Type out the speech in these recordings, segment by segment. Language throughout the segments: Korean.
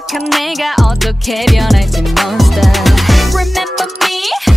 완벽한 내가 어떻게 변할지 monster. Remember me?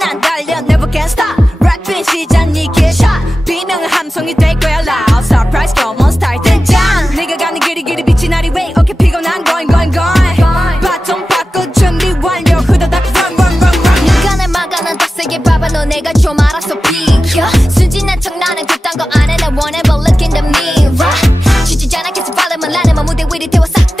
감성이 될 거야 loud surprise come 스타일 등장 네가 가는 길이 길이 빛이 나리 왜 이렇게 피곤한 going going going 바통 바꿔 준비 완료. 후다닥 run run run run. 네가 날 막아난 덕세게 봐봐 너 내가 좀 알아서 비켜. 순진한 척 나는 그딴 거 안해. 나 원해 but look in the mirror. 지지잖아 계속 발음을 나는 뭐 무대 위를 태워 싹다